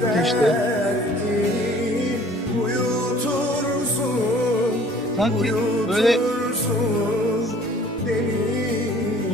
Geçti. Sanki böyle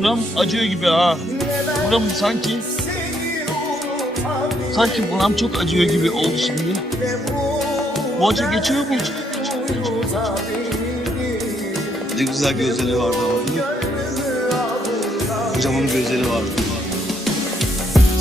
buram acıyor gibi ha. Buram sanki sanki buram çok acıyor gibi oldu şimdi. bu Bu acı geçiyor mu? Ne güzel gözleri vardı ama? Kocaman gözleri vardı.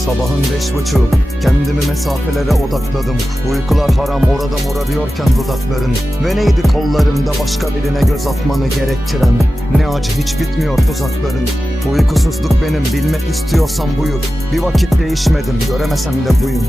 Sabahın beş buçuğu Kendimi mesafelere odakladım. Uykular haram orada morarıyorken dudakların. Ve neydi kollarımda başka birine göz atmanı gerektiren? Ne acı hiç bitmiyor tuzakların. Uykusuzluk benim bilmek istiyorsan buyur. Bir vakit değişmedim göremesem de buyum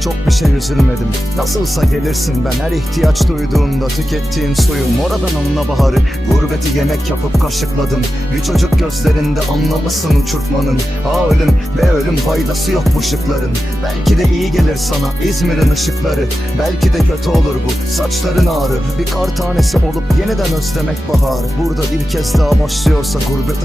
çok bir şey üzülmedim. Nasılsa gelirsin ben. Her ihtiyaç duyduğunda tükettiğin suyum. Oradan anla baharı. Gurbeti yemek yapıp kaşıkladım. Bir çocuk gözlerinde anlamasın uçurtmanın. A ölüm B ölüm faydası yok bu şıkların. Belki de iyi gelir sana İzmir'in ışıkları. Belki de kötü olur bu. Saçların ağrı Bir kar tanesi olup yeniden özlemek baharı. Burada bir kez daha başlıyorsa gurbet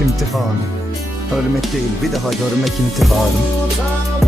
imtihanı. Ölmek değil bir daha görmek intiharım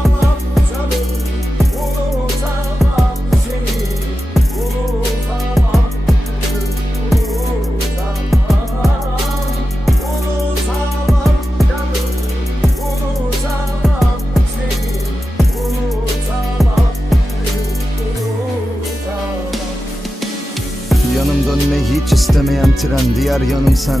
Yanım dönmeyi hiç istemeyen tren. Diğer yanım sen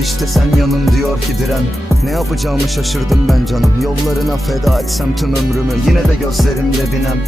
İşte sen yanım diyor ki diren. Ne yapacağımı şaşırdım ben canım. Yollarına feda etsem tüm ömrümü Yine de gözlerimde binem.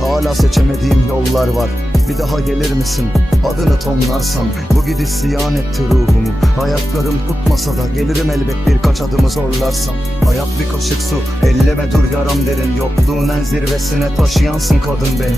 Hala seçemediğim yollar var. Bir daha gelir misin? Adını tonlarsam. Bu gidiş ziyan etti ruhumu. Ayaklarım tutmasa da Gelirim elbet birkaç adımı zorlarsam. Hayat bir kaşık su Elleme dur yaram derin. Yokluğun en zirvesine taşıyansın kadın beni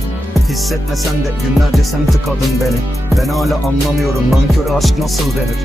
Hissetmesen de günlerce sen tıkadın beni. Ben hala anlamıyorum nankörü aşk nasıl denir?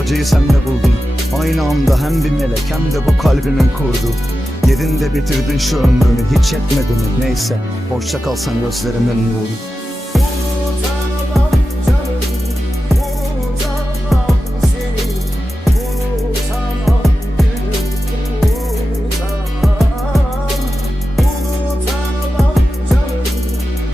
Acıyı sende buldum Aynı anda hem bir melek hem de bu kalbimin kurdu. Yedin de bitirdin şu ömrümü hiç yetmedi mi? Neyse Hoşça kalsan gözlerimin nuru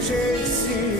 Чесі